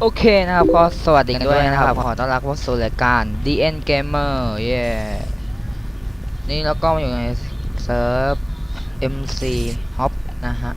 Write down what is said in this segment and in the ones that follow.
โอเคนะครับก็สวัสดีกันด้วยนะครับ ขอต้อนรับเข้าสู่รายการ DN Gamer เย้นี่แล้วก็มาอยู่ในเซิร์ฟ MC Hop นะฮะ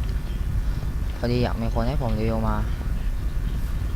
พอดีอยากมีคนให้ผมรีวิวมา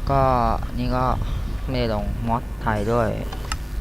ก็นี่ก็ไม่ได้ลงมอดไทยด้วย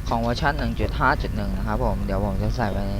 ของเวอร์ชัน1.5.1 นะครับผม เดี๋ยวผมจะใส่ไว้ใน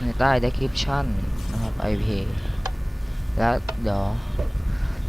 ในใต้ description นะครับ IP แล้วเดี๋ยว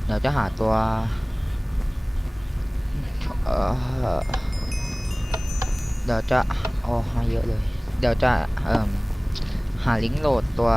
เดี๋ยวจะหาตัว เอ่อเดี๋ยวจะโอ้มาเยอะเลย เดี๋ยวจะเอ่มหาลิงก์โหลดตัว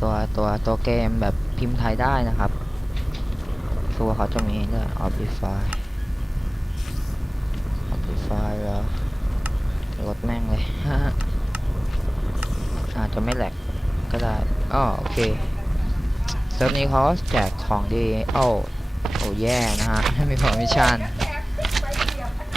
ตัวตัวตัวเกมแบบพิมพ์ไทยได้นะครับ ตัวเขาจะมีเนี่ย Optify Optify แล้วโหลดแม่งเลยอาจจะไม่แหลกก็ได้อ๋อโอเคเซิร์ฟนี้เขาแจกของดีเอ้า โอ้แย่นะฮะไม่มีพอมิชชั่น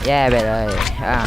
แย่ไปเลยอ่า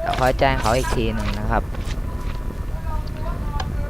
เดี๋ยวค่อยแจ้งเขาอีกทีหนึ่งนะครับ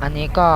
อันนี้ก็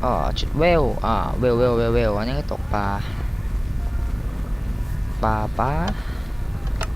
เอ่อชุดเวลอ่าเวลเวลเวลเวลอันนี้ก็ตกปลาปลาปลา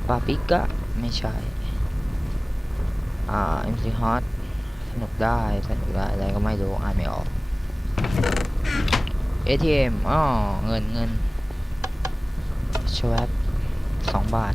ปลาปิกะไม่ใช่อ่า MC Hot สนุกได้สนุกได้อะไรก็ไม่รู้อ่านไม่ออก ATM อ๋อเงินเงิน ชวบสองบาท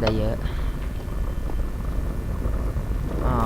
ได้เยอะอ่า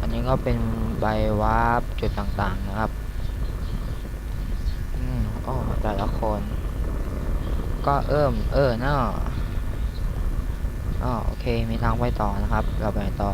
อันนี้ก็เป็นใบวาร์ปจุดต่างๆนะครับอืมโอ้แต่ละคน ก็เอิ่ม เออเนาะอ๋อโอเค มีทางไปต่อนะครับ เราไปต่อ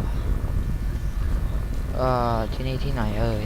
เอ่อ ที่นี่ที่ไหนเอ่ย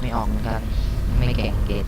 ไม่ออกเหมือนกัน ไม่เก่งเกต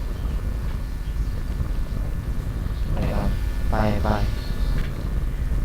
ไปครับ ไปไป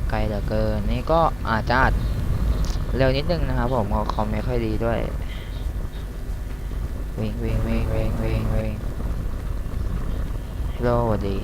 ไกลเหลือเกินนี่ก็อาจจะเร็วนิดนึงนะครับผมเพราะคอมไม่ค่อยดีด้วยวิ่งวิ่งวิ่งวิ่งวิ่งวิ่งฮัลโหลสวัสดี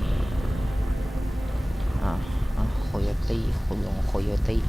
อ่าอ่าโคโยตี้คุณลุงโคโยตี้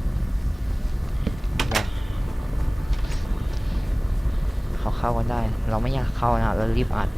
เขาเข้ากันได้ เราไม่อยากเข้านะเรารีบอัด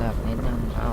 แบบ นิดนึงอ้า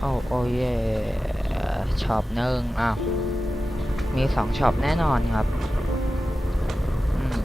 โอ้โอ้เย่ช็อปหนึ่งอ้าวมีสองช็อปแน่นอนครับอม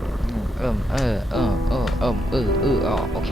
เอิ่มเออเออเออเอิ่มเออเออออโอเค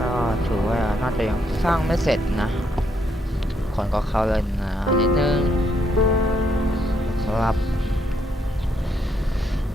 ก็ถือว่าน่าจะยังสร้างไม่เสร็จนะ คนก็เข้าเล่นนะนิดนึงครับ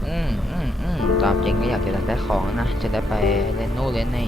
อืมอืมอืมตามจริงก็อยากจะได้ของนะ จะได้ไปเล่นนู่นเล่นนี่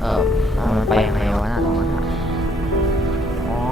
เออเอามันไปยังไงวะน่ะตรงนั้นอะอ๋อ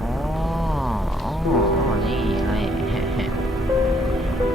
อ๋ออ๋อนี่ไง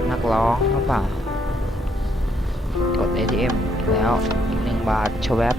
นักร้องหรือเปล่ากด ATM แล้วอีกหนึ่งบาทชวบ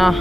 เนาะ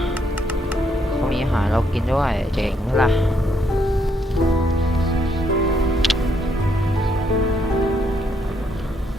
เขามีอาหารเรากินด้วยเจ๋งไหมล่ะ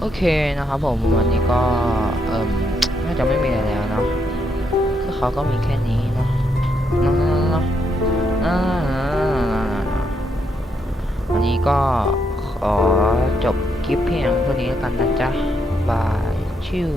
โอเคนะครับผมวันนี้ก็เอ่มน่าจะไม่มีอะไรแล้วเนาะก็เขาก็มีแค่นี้เนาะเนาะเนาะเนาะนะนะวันนี้ก็ขอจบคลิปเพียงเท่านี้แล้วกันนะจ๊ะบายชิว